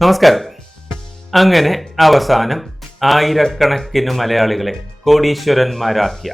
നമസ്കാരം. അങ്ങനെ അവസാനം ആയിരക്കണക്കിന് മലയാളികളെ കോടീശ്വരന്മാരാക്കിയ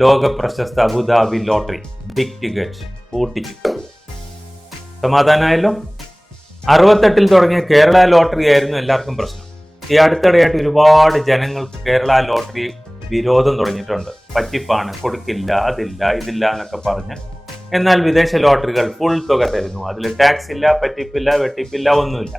ലോക പ്രശസ്ത Abu Dhabi lottery big ticket പൂട്ടിച്ചു. സമാധാനമായല്ലോ അറുപത്തെട്ടിൽ തുടങ്ങിയ കേരള ലോട്ടറി ആയിരുന്നു എല്ലാവർക്കും പ്രശ്നം. ഈ അടുത്തിടെയായിട്ട് ഒരുപാട് ജനങ്ങൾക്ക് കേരള ലോട്ടറി വിരോധം തുടങ്ങിയിട്ടുണ്ട്. പറ്റിപ്പാണ് കൊടുക്കില്ല അതില്ല ഇതില്ല എന്നൊക്കെ പറഞ്ഞ്. എന്നാൽ വിദേശ ലോട്ടറികൾ ഫുൾ തുക തരുന്നു. അതിൽ ടാക്സ് ഇല്ല പറ്റിപ്പില്ല വെട്ടിപ്പില്ല ഒന്നുമില്ല.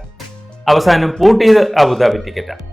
അവസാനം പൂട്ടിയത് അബുദാബി ടിക്കറ്റാണ്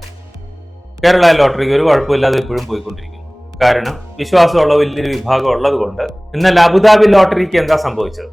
കേരള ലോട്ടറിക്ക് ഒരു കുഴപ്പമില്ലാതെ ഇപ്പോഴും പോയിക്കൊണ്ടിരിക്കുന്നു. കാരണം വിശ്വാസമുള്ള വലിയൊരു വിഭാഗം ഉള്ളത് കൊണ്ട് എന്നാൽ അബുദാബി ലോട്ടറിക്ക് എന്താ സംഭവിച്ചത്?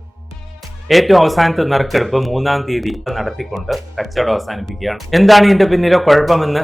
ഏറ്റവും അവസാനത്തെ നറുക്കെടുപ്പ് മൂന്നാം തീയതി നടത്തിക്കൊണ്ട് കച്ചവടം അവസാനിപ്പിക്കുകയാണ്. എന്താണ് ഇതിന്റെ പിന്നിലെ കുഴപ്പമെന്ന്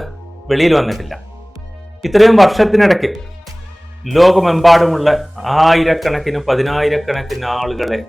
വെളിയിൽ വന്നിട്ടില്ല. ഇത്രയും വർഷത്തിനിടയ്ക്ക് ലോകമെമ്പാടുമുള്ള ആയിരക്കണക്കിന് പതിനായിരക്കണക്കിന് ആളുകളെ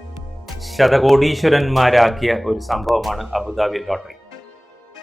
ശതകോടീശ്വരന്മാരാക്കിയ ഒരു സംഭവമാണ് അബുദാബി ലോട്ടറി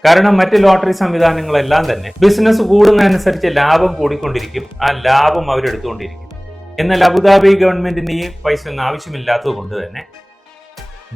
കാരണം മറ്റ് ലോട്ടറി സംവിധാനങ്ങളെല്ലാം തന്നെ ബിസിനസ് കൂടുന്നതനുസരിച്ച് ലാഭം കൂടിക്കൊണ്ടിരിക്കും. ആ ലാഭം അവരെടുത്തുകൊണ്ടിരിക്കും. എന്നാൽ അബുദാബി ഗവൺമെന്റിന്റെയും ഈ പൈസ ഒന്നും ആവശ്യമില്ലാത്തത് കൊണ്ട് തന്നെ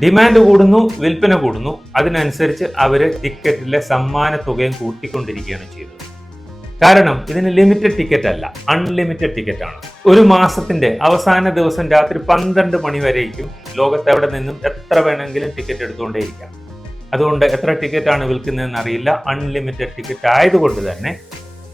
ഡിമാൻഡ് കൂടുന്നു വിൽപ്പന കൂടുന്നു. അതിനനുസരിച്ച് അവർ ടിക്കറ്റിലെ സമ്മാന തുകയും കൂട്ടിക്കൊണ്ടിരിക്കുകയാണ് ചെയ്തത് കാരണം ഇതിന് ലിമിറ്റഡ് ടിക്കറ്റ് അല്ല അൺലിമിറ്റഡ് ടിക്കറ്റ് ആണ്. ഒരു മാസത്തിന്റെ അവസാന ദിവസം രാത്രി പന്ത്രണ്ട് മണി വരേക്കും ലോകത്തെവിടെ നിന്നും എത്ര വേണമെങ്കിലും ടിക്കറ്റ് എടുത്തുകൊണ്ടേയിരിക്കാം. അതുകൊണ്ട് എത്ര ടിക്കറ്റ് ആണ് വിൽക്കുന്നതെന്ന് അറിയില്ല. അൺലിമിറ്റഡ് ടിക്കറ്റ് ആയതുകൊണ്ട് തന്നെ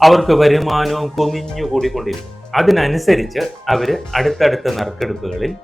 അവർക്ക് വരുമാനവും കുമിഞ്ഞു കൂടിക്കൊണ്ടിരിക്കും. അതിനനുസരിച്ച് അവർ അടുത്തടുത്ത നറുക്കെടുപ്പുകളിൽ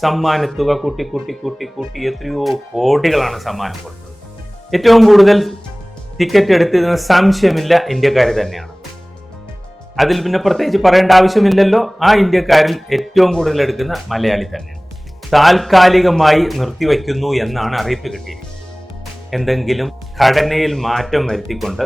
സമ്മാനത്തുക കൂട്ടി കൂട്ടി കൂട്ടി കൂട്ടി എത്രയോ കോടികളാണ് സമ്മാനം കൊടുത്തത്. ഏറ്റവും കൂടുതൽ ടിക്കറ്റ് എടുത്തിരുന്ന സംശയമില്ല ഇന്ത്യക്കാർ തന്നെയാണ്. അതിൽ പിന്നെ പ്രത്യേകിച്ച് പറയേണ്ട ആവശ്യമില്ലല്ലോ. ആ ഇന്ത്യക്കാരിൽ ഏറ്റവും കൂടുതൽ എടുക്കുന്ന മലയാളി തന്നെയാണ്. താൽക്കാലികമായി നിർത്തിവെക്കുന്നു എന്നാണ് അറിയിപ്പ് കിട്ടിയിരിക്കുന്നത്. എന്തെങ്കിലും ഘടനയിൽ മാറ്റം വരുത്തിക്കൊണ്ട്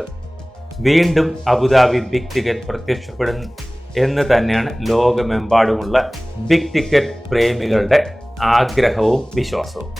വീണ്ടും അബുദാബി ബിഗ് ടിക്കറ്റ് പ്രത്യക്ഷപ്പെടും എന്ന് തന്നെയാണ് ലോകമെമ്പാടുമുള്ള ബിഗ് ടിക്കറ്റ് പ്രേമികളുടെ ആഗ്രഹവും വിശ്വാസവും.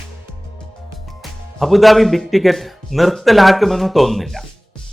അബുദാബി ബിഗ് ടിക്കറ്റ് നിർത്തലാക്കുമെന്ന് തോന്നുന്നില്ല.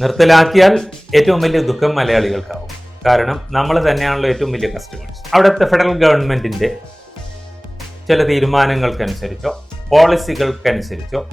നിർത്തലാക്കിയാൽ ഏറ്റവും വലിയ ദുഃഖം മലയാളികൾക്കാവും. കാരണം നമ്മൾ തന്നെയാണല്ലോ ഏറ്റവും വലിയ കസ്റ്റമേഴ്സ് അവിടുത്തെ ഫെഡറൽ ഗവൺമെന്റിന്റെ ചില തീരുമാനങ്ങൾക്കനുസരിച്ചോ പോളിസികൾക്കനുസരിച്ചോ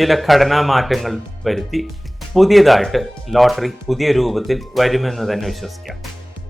ചില ഘടനാ മാറ്റങ്ങൾ വരുത്തി പുതിയതായിട്ട് ലോട്ടറി പുതിയ രൂപത്തിൽ വരുമെന്ന് തന്നെ വിശ്വസിക്കാം.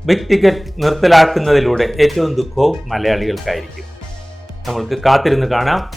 ബിഗ് ടിക്കറ്റ് നിർത്തലാക്കുന്നതിലൂടെ ഏറ്റവും ദുഃഖവും മലയാളികൾക്കായിരിക്കും. നമ്മൾക്ക് കാത്തിരുന്ന് കാണാം.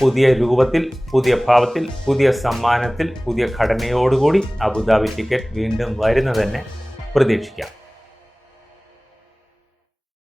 പുതിയ രൂപത്തിൽ പുതിയ ഭാവത്തിൽ പുതിയ സമ്മാനത്തിൽ പുതിയ ഘടനയോടുകൂടി അബുദാബി ടിക്കറ്റ് വീണ്ടും വരുന്നതന്നെ പ്രതീക്ഷിക്കാം.